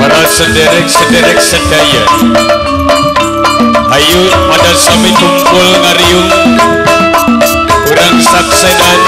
para sederek-sederek sedaya Ayu pada sami kumpul ngariung. Kurang saksedan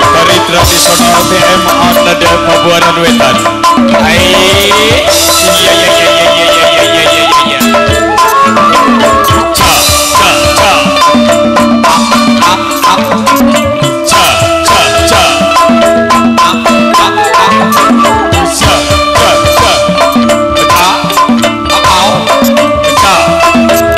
dari tradisional TM Arnada Pabuaran Wetan. Hai iya iya iya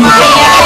Maria!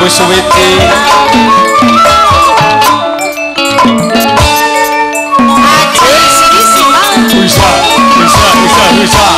Buswiti Puxa, puxa, puxa, puxa